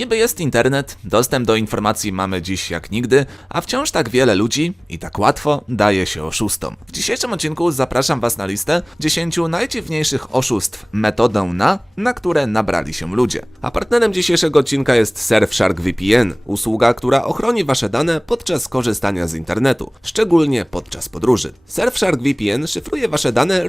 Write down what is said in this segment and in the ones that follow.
Niby jest internet, dostęp do informacji mamy dziś jak nigdy, a wciąż tak wiele ludzi i tak łatwo daje się oszustom. W dzisiejszym odcinku zapraszam Was na listę 10 najdziwniejszych oszustw metodą na, na które nabrali się ludzie. A partnerem dzisiejszego odcinka jest Surfshark VPN, usługa, która ochroni Wasze dane podczas korzystania z internetu, szczególnie podczas podróży. Surfshark VPN szyfruje Wasze dane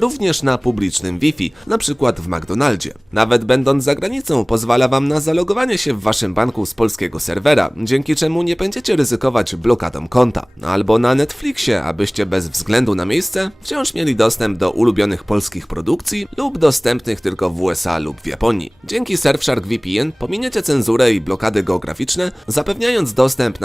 również na publicznym Wi-Fi, przykład w McDonaldzie. Nawet będąc za granicą pozwala Wam na zalogowanie się w Waszym banku z polskiego serwera, dzięki czemu nie będziecie ryzykować blokadą konta. Albo na Netflixie, abyście bez względu na miejsce wciąż mieli dostęp do ulubionych polskich produkcji lub dostępnych tylko w USA lub w Japonii. Dzięki Surfshark VPN pominiecie cenzurę i blokady geograficzne, zapewniając dostęp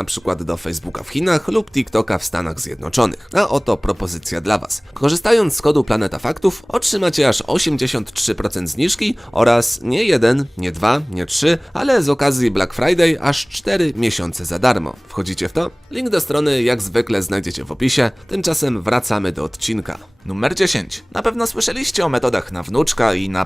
przykład do Facebooka w Chinach lub TikToka w Stanach Zjednoczonych. A oto propozycja dla Was. Korzystając z kodu Planeta Faktów otrzymacie aż 83% zniżki oraz nie jeden, nie dwa, nie trzy, ale z okazji Black Friday aż 4 miesiące za darmo. Wchodzicie w to? Link do strony jak zwykle znajdziecie w opisie. Tymczasem wracamy do odcinka. Numer 10. Na pewno słyszeliście o metodach na wnuczka i na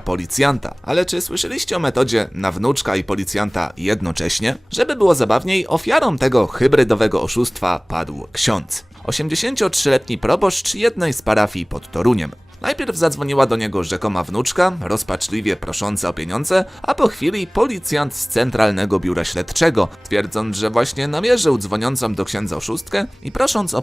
policjanta, ale czy słyszeliście o metodzie na wnuczka i policjanta jednocześnie? Żeby było zabawniej, ofiarą tego hybrydowego oszustwa padł ksiądz. 83-letni proboszcz jednej z parafii pod Toruniem. Najpierw zadzwoniła do niego rzekoma wnuczka, rozpaczliwie prosząca o pieniądze, a po chwili policjant z Centralnego Biura Śledczego, twierdząc, że właśnie namierzył dzwoniącą do księdza oszustkę i prosząc o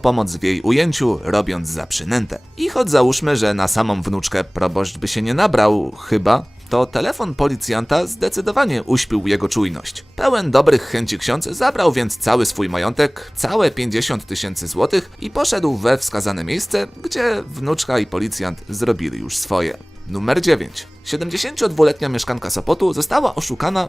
pomoc w jej ujęciu, robiąc za przynętę. I choć załóżmy, że na samą wnuczkę proboszcz by się nie nabrał, chyba, to telefon policjanta zdecydowanie uśpił jego czujność. Pełen dobrych chęci ksiądz zabrał więc cały swój majątek, całe 50 tysięcy złotych i poszedł we wskazane miejsce, gdzie wnuczka i policjant zrobili już swoje. Numer 9. 72-letnia mieszkanka Sopotu została oszukana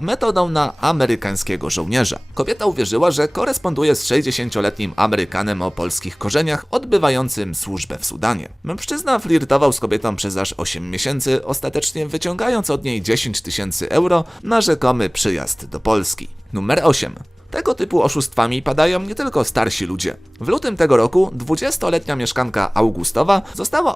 metodą na amerykańskiego żołnierza. Kobieta uwierzyła, że koresponduje z 60-letnim Amerykanem o polskich korzeniach odbywającym służbę w Sudanie. Mężczyzna flirtował z kobietą przez aż 8 miesięcy, ostatecznie wyciągając od niej 10 tysięcy euro na rzekomy przyjazd do Polski. Numer 8. Tego typu oszustwami padają nie tylko starsi ludzie. W lutym tego roku 20-letnia mieszkanka Augustowa została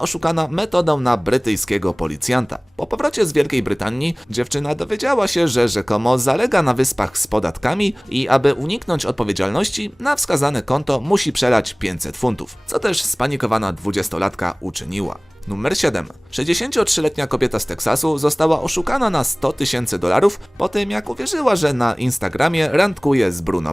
oszukana metodą na brytyjskiego policjanta. Po powrocie z Wielkiej Brytanii dziewczyna dowiedziała się, że rzekomo zalega na wyspach z podatkami i aby uniknąć odpowiedzialności na wskazane konto musi przelać 500 funtów, co też spanikowana 20-latka uczyniła. Numer 7. 63-letnia kobieta z Teksasu została oszukana na 100 tysięcy dolarów po tym, jak uwierzyła, że na Instagramie randkuje z Bruno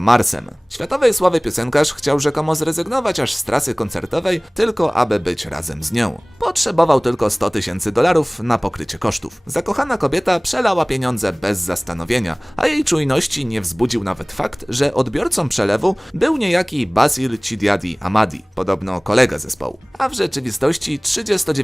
Marsem. Światowej sławy piosenkarz chciał rzekomo zrezygnować aż z trasy koncertowej, tylko aby być razem z nią. Potrzebował tylko 100 tysięcy dolarów na pokrycie kosztów. Zakochana kobieta przelała pieniądze bez zastanowienia, a jej czujności nie wzbudził nawet fakt, że odbiorcą przelewu był niejaki Basil Chidiadi Amadi, podobno kolega zespołu, a w rzeczywistości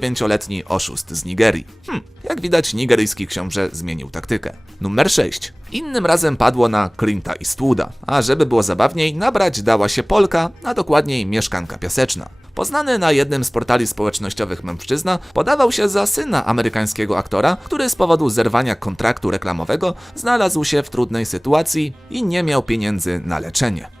39-letni oszust z Nigerii. Hm, jak widać nigeryjski książę zmienił taktykę. Numer 6. Innym razem padło na Clint'a Eastwooda, a żeby było zabawniej, nabrać dała się Polka, a dokładniej mieszkanka piaseczna. Poznany na jednym z portali społecznościowych mężczyzna podawał się za syna amerykańskiego aktora, który z powodu zerwania kontraktu reklamowego znalazł się w trudnej sytuacji i nie miał pieniędzy na leczenie.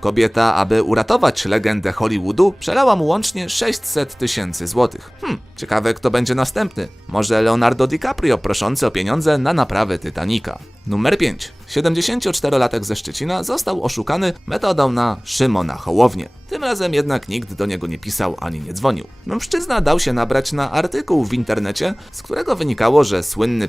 Kobieta, aby uratować legendę Hollywoodu, przelała mu łącznie 600 tysięcy złotych. Hmm, ciekawe kto będzie następny. Może Leonardo DiCaprio proszący o pieniądze na naprawę Titanica. Numer 5. 74-latek ze Szczecina został oszukany metodą na Szymona Hołownię. Tym razem jednak nikt do niego nie pisał ani nie dzwonił. Mężczyzna dał się nabrać na artykuł w internecie, z którego wynikało, że słynny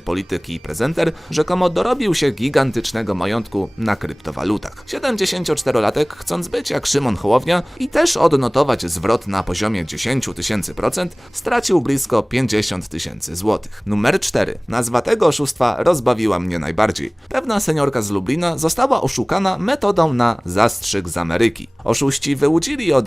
polityk i prezenter rzekomo dorobił się gigantycznego majątku na kryptowalutach. 74-latek, chcąc być jak Szymon Hołownia i też odnotować zwrot na poziomie 10 tysięcy procent, stracił blisko 50 tysięcy złotych. Numer 4. Nazwa tego oszustwa rozbawiła mnie najbardziej. Pewna seniorka z Lublina została oszukana metodą na zastrzyk z Ameryki. Oszuści wyłudzili od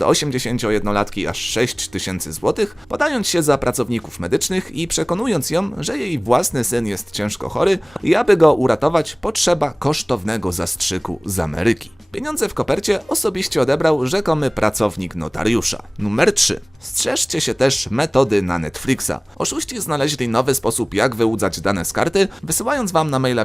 81-latki aż 6 tysięcy złotych, podając się za pracowników medycznych i przekonując ją, że jej własny syn jest ciężko chory i aby go uratować potrzeba kosztownego zastrzyku z Ameryki. Pieniądze w kopercie osobiście odebrał rzekomy pracownik notariusza. Numer 3. Strzeżcie się też metody na Netflixa. Oszuści znaleźli nowy sposób, jak wyłudzać dane z karty, wysyłając wam na maila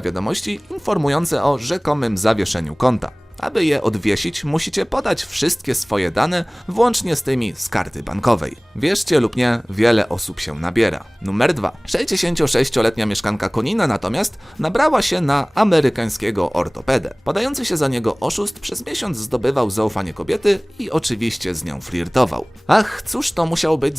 wiadomości informujące o rzekomym zawieszeniu konta. Aby je odwiesić, musicie podać wszystkie swoje dane, włącznie z tymi z karty bankowej. Wierzcie lub nie, wiele osób się nabiera. Numer 2. 66-letnia mieszkanka Konina natomiast nabrała się na amerykańskiego ortopedę. Podający się za niego oszust przez miesiąc zdobywał zaufanie kobiety i oczywiście z nią flirtował. Ach, cóż to musiał być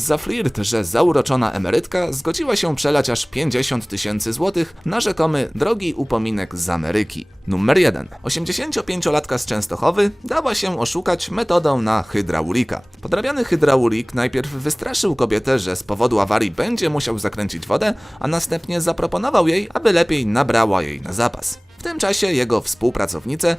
za flirt, że zauroczona emerytka zgodziła się przelać aż 50 tysięcy złotych na rzekomy drogi upominek z Ameryki. Numer 1. 85-latka z Częstochowy dała się oszukać metodą na hydraulika. Podrabiany hydraulik najpierw wystraszył kobietę, że z powodu awarii będzie musiał zakręcić wodę, a następnie zaproponował jej, aby lepiej nabrała jej na zapas. Tym czasie jego współpracownice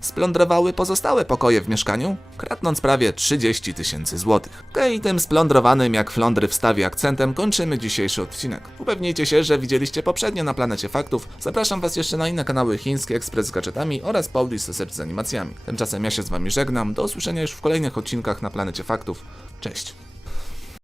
splądrowały pozostałe pokoje w mieszkaniu, kradnąc prawie 30 tysięcy złotych. Okej, tym splądrowanym jak flądry w stawie akcentem kończymy dzisiejszy odcinek. Upewnijcie się, że widzieliście poprzednio na Planecie Faktów. Zapraszam was jeszcze na inne kanały Chiński Ekspres z gadżetami oraz Paulis Research z animacjami. Tymczasem ja się z wami żegnam, do usłyszenia już w kolejnych odcinkach na Planecie Faktów. Cześć!